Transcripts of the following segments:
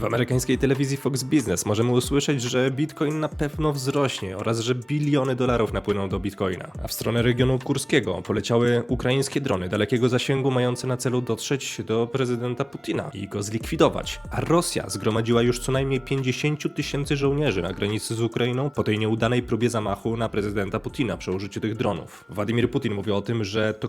W amerykańskiej telewizji Fox Business możemy usłyszeć, że Bitcoin na pewno wzrośnie oraz że biliony dolarów napłyną do Bitcoina. A w stronę regionu kurskiego poleciały ukraińskie drony dalekiego zasięgu mające na celu dotrzeć do prezydenta Putina i go zlikwidować. A Rosja zgromadziła już co najmniej 50 tysięcy żołnierzy na granicy z Ukrainą po tej nieudanej próbie zamachu na prezydenta Putina przy użyciu tych dronów. Władimir Putin mówi o tym, że to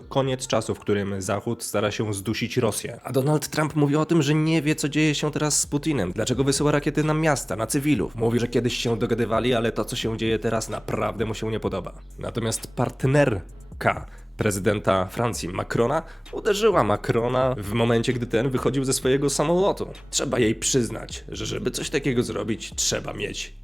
koniec czasu, w którym Zachód stara się zdusić Rosję. A Donald Trump mówi o tym, że nie wie, co dzieje się teraz z Putinem. Dlaczego wysyła rakiety na miasta, na cywilów? Mówi, że kiedyś się dogadywali, ale to, co się dzieje teraz, naprawdę mu się nie podoba. Natomiast partnerka prezydenta Francji Macrona uderzyła Macrona w momencie, gdy ten wychodził ze swojego samolotu. Trzeba jej przyznać, że żeby coś takiego zrobić, trzeba mieć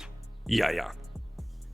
jaja.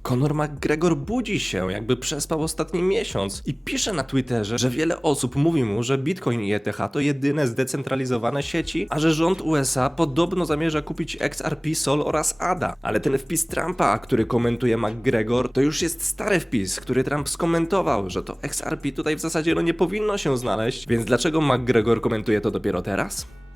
Conor McGregor budzi się, jakby przespał ostatni miesiąc i pisze na Twitterze, że wiele osób mówi mu, że Bitcoin i ETH to jedyne zdecentralizowane sieci, a że rząd USA podobno zamierza kupić XRP, Sol oraz ADA. Ale ten wpis Trumpa, który komentuje McGregor, to już jest stary wpis, który Trump skomentował, że to XRP tutaj w zasadzie no nie powinno się znaleźć, więc dlaczego McGregor komentuje to dopiero teraz?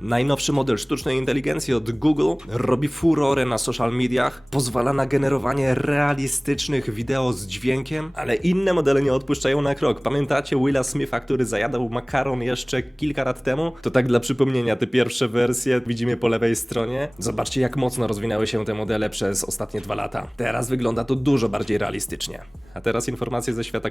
Najnowszy model sztucznej inteligencji od Google robi furorę na social mediach, pozwala na generowanie realistycznych wideo z dźwiękiem, ale inne modele nie odpuszczają na krok. Pamiętacie Willa Smitha, który zajadał makaron jeszcze kilka lat temu? To tak dla przypomnienia, te pierwsze wersje widzimy po lewej stronie. Zobaczcie jak mocno rozwinęły się te modele przez ostatnie dwa lata. Teraz wygląda to dużo bardziej realistycznie. A teraz informacje ze świata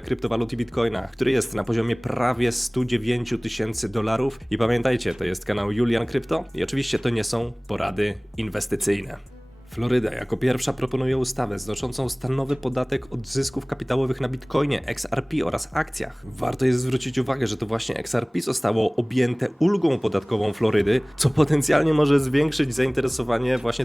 kryptowalut i bitcoina, który jest na poziomie prawie 109 tysięcy dolarów. I pamiętajcie, to jest kanał Julian Krypto i oczywiście to nie są porady inwestycyjne. Floryda jako pierwsza proponuje ustawę znoszącą stanowy podatek od zysków kapitałowych na bitcoinie, XRP oraz akcjach. Warto jest zwrócić uwagę, że to właśnie XRP zostało objęte ulgą podatkową Florydy, co potencjalnie może zwiększyć zainteresowanie właśnie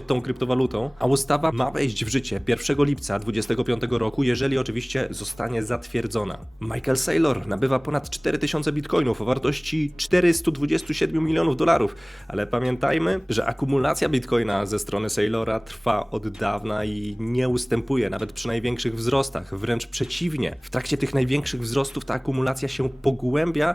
tą kryptowalutą, a ustawa ma wejść w życie 1 lipca 2025 roku, jeżeli oczywiście zostanie zatwierdzona. Michael Saylor nabywa ponad 4000 bitcoinów o wartości 427 milionów dolarów, ale pamiętajmy, że akumulacja bitcoina ze strony Saylora trwa od dawna i nie ustępuje nawet przy największych wzrostach. Wręcz przeciwnie, w trakcie tych największych wzrostów ta akumulacja się pogłębia.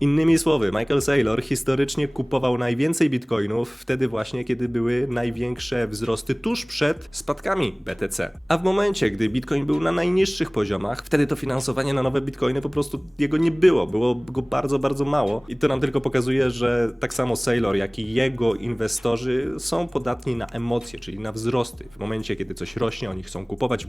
Innymi słowy, Michael Saylor historycznie kupował najwięcej bitcoinów wtedy właśnie, kiedy były największe wzrosty tuż przed spadkami BTC. A w momencie, gdy bitcoin był na najniższych poziomach, wtedy to finansowanie na nowe bitcoiny po prostu jego nie było. Było go bardzo, bardzo mało. I to nam tylko pokazuje, że tak samo Saylor, jak i jego inwestorzy są podatni na emocje, czyli na wzrosty. W momencie, kiedy coś rośnie, oni chcą kupować. W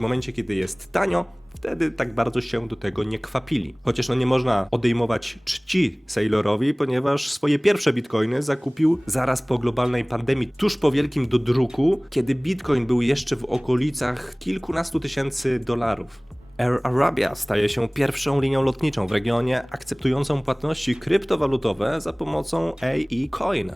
momencie, kiedy jest tanio, wtedy tak bardzo się do tego nie kwapili. Chociaż no nie można odejmować czci Saylorowi, ponieważ swoje pierwsze bitcoiny zakupił zaraz po globalnej pandemii, tuż po wielkim dodruku, kiedy bitcoin był jeszcze w okolicach kilkunastu tysięcy dolarów. Air Arabia staje się pierwszą linią lotniczą w regionie akceptującą płatności kryptowalutowe za pomocą AE Coin.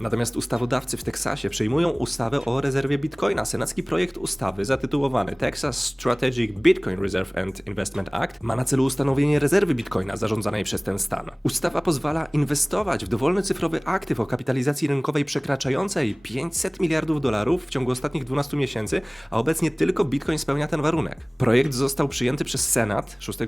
Natomiast ustawodawcy w Teksasie przyjmują ustawę o rezerwie bitcoina. Senacki projekt ustawy zatytułowany Texas Strategic Bitcoin Reserve and Investment Act ma na celu ustanowienie rezerwy bitcoina zarządzanej przez ten stan. Ustawa pozwala inwestować w dowolny cyfrowy aktyw o kapitalizacji rynkowej przekraczającej 500 miliardów dolarów w ciągu ostatnich 12 miesięcy, a obecnie tylko bitcoin spełnia ten warunek. Projekt został przyjęty przez Senat 6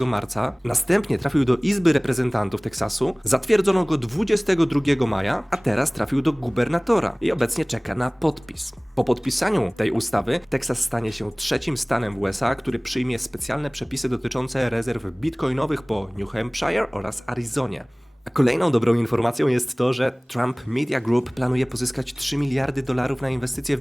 marca, następnie trafił do Izby Reprezentantów Teksasu, zatwierdzono go 22 maja, a teraz trafił do gubernatora i obecnie czeka na podpis. Po podpisaniu tej ustawy Teksas stanie się trzecim stanem w USA, który przyjmie specjalne przepisy dotyczące rezerw bitcoinowych po New Hampshire oraz Arizonie. A kolejną dobrą informacją jest to, że Trump Media Group planuje pozyskać 3 miliardy dolarów na inwestycje w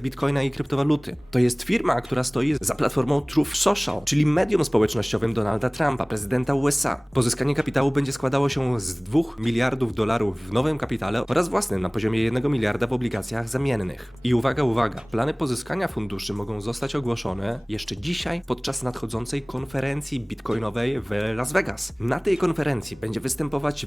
bitcoina i kryptowaluty. To jest firma, która stoi za platformą Truth Social, czyli medium społecznościowym Donalda Trumpa, prezydenta USA. Pozyskanie kapitału będzie składało się z 2 miliardów dolarów w nowym kapitale oraz własnym na poziomie 1 miliarda w obligacjach zamiennych. I uwaga, uwaga, plany pozyskania funduszy mogą zostać ogłoszone jeszcze dzisiaj podczas nadchodzącej konferencji bitcoinowej w Las Vegas. Na tej konferencji będzie występować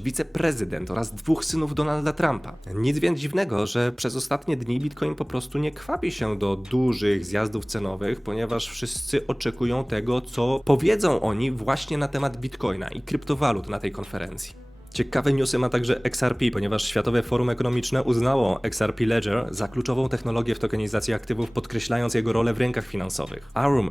wiceprezydent prezydent oraz dwóch synów Donalda Trumpa. Nic więc dziwnego, że przez ostatnie dni Bitcoin po prostu nie kwapi się do dużych zjazdów cenowych, ponieważ wszyscy oczekują tego, co powiedzą oni właśnie na temat Bitcoina i kryptowalut na tej konferencji. Ciekawe newsy ma także XRP, ponieważ Światowe Forum Ekonomiczne uznało XRP Ledger za kluczową technologię w tokenizacji aktywów, podkreślając jego rolę w rynkach finansowych. Aurum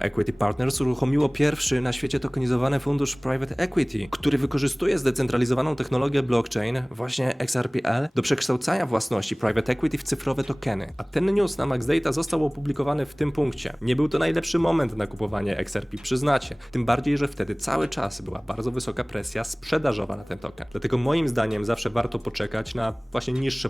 Equity Partners uruchomiło pierwszy na świecie tokenizowany fundusz Private Equity, który wykorzystuje zdecentralizowaną technologię blockchain, właśnie XRPL, do przekształcania własności Private Equity w cyfrowe tokeny. A ten news na Max Data został opublikowany w tym punkcie. Nie był to najlepszy moment na kupowanie XRP, przyznacie. Tym bardziej, że wtedy cały czas była bardzo wysoka presja sprzedażowa na ten token. Dlatego moim zdaniem zawsze warto poczekać na właśnie niższe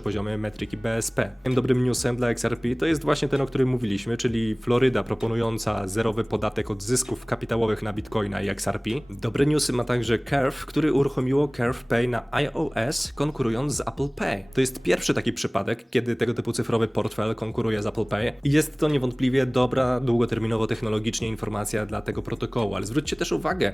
poziomy metryki BSP. Dobrym newsem dla XRP to jest właśnie ten, o którym mówiliśmy, czyli Floryda proponująca zerowy podatek od zysków kapitałowych na Bitcoina i XRP. Dobre newsy ma także Curve, który uruchomiło Curve Pay na iOS, konkurując z Apple Pay. To jest pierwszy taki przypadek, kiedy tego typu cyfrowy portfel konkuruje z Apple Pay i jest to niewątpliwie dobra, długoterminowo technologicznie informacja dla tego protokołu, ale zwróćcie też uwagę,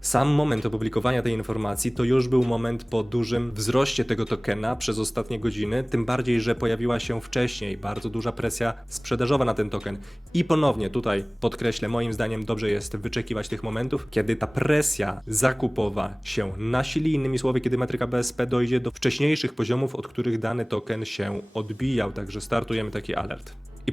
sam moment opublikowania tej informacji to już był moment po dużym wzroście tego tokena przez ostatnie godziny, tym bardziej, że pojawiła się wcześniej bardzo duża presja sprzedażowa na ten token. I ponownie tutaj podkreślę, moim zdaniem dobrze jest wyczekiwać tych momentów, kiedy ta presja zakupowa się nasili, innymi słowy, kiedy metryka BSP dojdzie do wcześniejszych poziomów, od których dany token się odbijał, także startujemy taki alert. I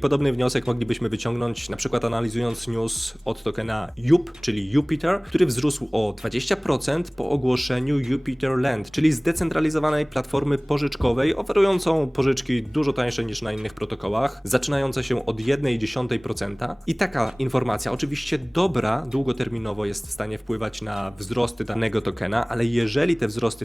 podobny wniosek moglibyśmy wyciągnąć na przykład analizując news od tokena JUP, czyli Jupiter, który wzrósł o 20% po ogłoszeniu Jupiter Land, czyli zdecentralizowanej platformy pożyczkowej oferującą pożyczki dużo tańsze niż na innych protokołach, zaczynające się od 1,1%. I taka informacja, oczywiście dobra, długoterminowo jest w stanie wpływać na wzrosty danego tokena, ale jeżeli te wzrosty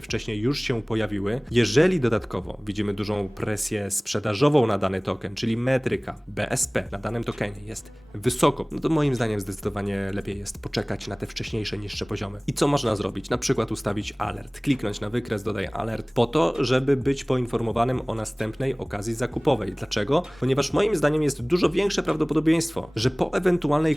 wcześniej już się pojawiły, jeżeli dodatkowo widzimy dużą presję sprzedażową na dany token, czyli metryka, BSP na danym tokenie jest wysoko, no to moim zdaniem zdecydowanie lepiej jest poczekać na te wcześniejsze, niższe poziomy. I co można zrobić? Na przykład ustawić alert, kliknąć na wykres, dodaj alert, po to, żeby być poinformowanym o następnej okazji zakupowej. Dlaczego? Ponieważ moim zdaniem jest dużo większe prawdopodobieństwo, że po ewentualnej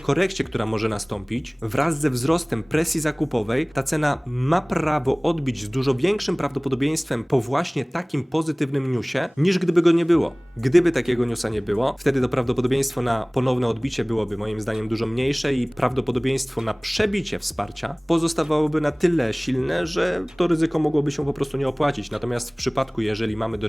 korekcie, która może nastąpić, wraz ze wzrostem presji zakupowej, ta cena ma prawo odbić z dużo większym prawdopodobieństwem po właśnie takim pozytywnym newsie, niż gdyby go nie było. Gdyby takiego newsa nie było, wtedy to prawdopodobieństwo na ponowne odbicie byłoby moim zdaniem dużo mniejsze i prawdopodobieństwo na przebicie wsparcia pozostawałoby na tyle silne, że to ryzyko mogłoby się po prostu nie opłacić. Natomiast w przypadku, jeżeli mamy do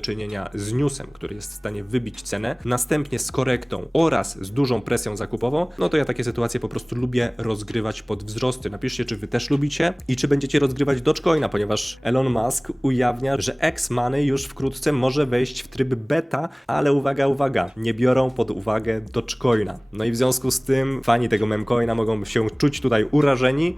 czynienia z newsem, który jest w stanie wybić cenę, następnie z korektą oraz z dużą presją zakupową, no to ja takie sytuacje po prostu lubię rozgrywać pod wzrosty. Napiszcie, czy wy też lubicie i czy będziecie rozgrywać Dogecoina, ponieważ Elon Musk ujawnia, że X-Money już wkrótce może wejść w tryb beta, ale uwaga, uwaga, nie biorą pod uwagę Dogecoina. No i w związku z tym fani tego memcoina mogą się czuć tutaj urażeni,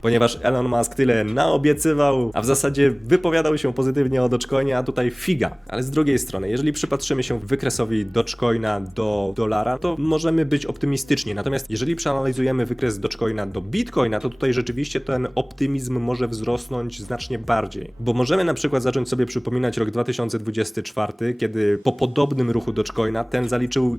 ponieważ Elon Musk tyle naobiecywał, a w zasadzie wypowiadał się pozytywnie o Dogecoinie, a tutaj figa. Ale z drugiej strony, jeżeli przypatrzymy się wykresowi Dogecoina do dolara, to możemy być optymistyczni. Natomiast jeżeli przeanalizujemy wykres Dogecoina do Bitcoina, to tutaj rzeczywiście ten optymizm może wzrosnąć znacznie bardziej. Bo możemy na przykład zacząć sobie przypominać rok 2024, kiedy po podobnym ruchu Dogecoina ten zaliczył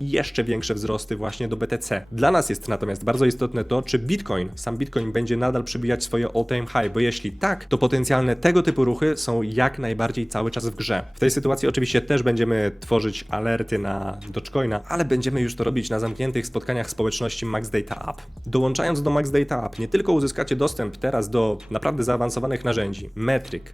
jeszcze większe wzrosty właśnie do BTC. Dla nas jest natomiast bardzo istotne to, czy Bitcoin, sam Bitcoin będzie nadal przybijać swoje all-time high, bo jeśli tak, to potencjalne tego typu ruchy są jak najbardziej cały czas w grze. W tej sytuacji oczywiście też będziemy tworzyć alerty na Dogecoina, ale będziemy już to robić na zamkniętych spotkaniach społeczności Max Data App. Dołączając do Max Data App, nie tylko uzyskacie dostęp teraz do naprawdę zaawansowanych narzędzi, metryk,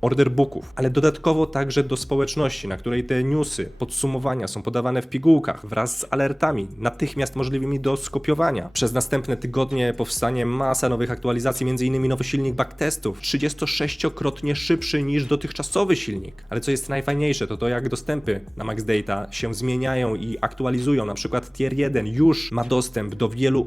orderbooków, ale dodatkowo także do społeczności, na której te newsy, podsumowania są podawane w pigułkach wraz z alertami, natychmiast możliwymi do skopiowania. Przez następne tygodnie powstanie masa nowych aktualizacji, m.in. nowy silnik backtestów, 36-krotnie szybszy niż dotychczasowy silnik. Ale co jest najfajniejsze, to to jak dostępy na Max Data się zmieniają i aktualizują. Na przykład Tier 1 już ma dostęp do wielu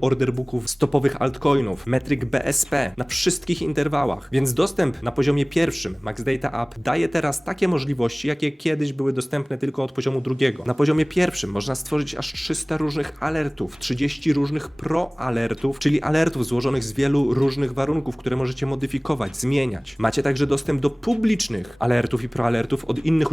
orderbooków stopowych altcoinów, metryk BSP na wszystkich interwałach, więc dostęp na poziomie pierwszym Max Data App daje teraz takie możliwości, jakie kiedyś były dostępne tylko od poziomu drugiego. Na poziomie pierwszym można stworzyć aż 300 różnych alertów, 30 różnych pro alertów, czyli alertów złożonych z wielu różnych warunków, które możecie modyfikować, zmieniać. Macie także dostęp do publicznych alertów i proalertów od innych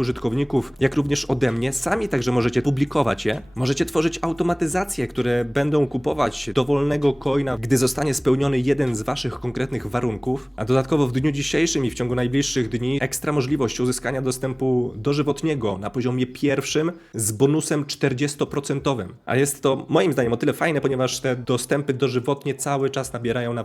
użytkowników, jak również ode mnie. Sami także możecie publikować je. Możecie tworzyć automatyzacje, które będą kupować dowolnego coina, gdy zostanie spełniony jeden z waszych konkretnych warunków. A dodatkowo w dniu dzisiejszym i w ciągu najbliższych dni ekstra możliwość uzyskania dostępu dożywotniego na poziomie pierwszym z bonusem 40%. A jest to moim zdaniem o tyle fajne, ponieważ te dostępy dożywotnie cały czas nabierają na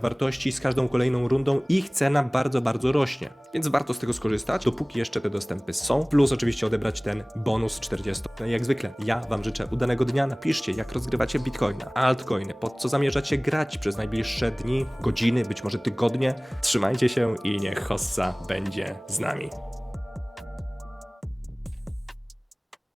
wartości z każdą kolejną rundą ich cena bardzo, bardzo rośnie. Więc warto z tego skorzystać, dopóki jeszcze te dostępy są, plus oczywiście odebrać ten bonus 40. No i jak zwykle, ja Wam życzę udanego dnia, napiszcie jak rozgrywacie Bitcoina, altcoiny, pod co zamierzacie grać przez najbliższe dni, godziny, być może tygodnie. Trzymajcie się i niech Hossa będzie z nami.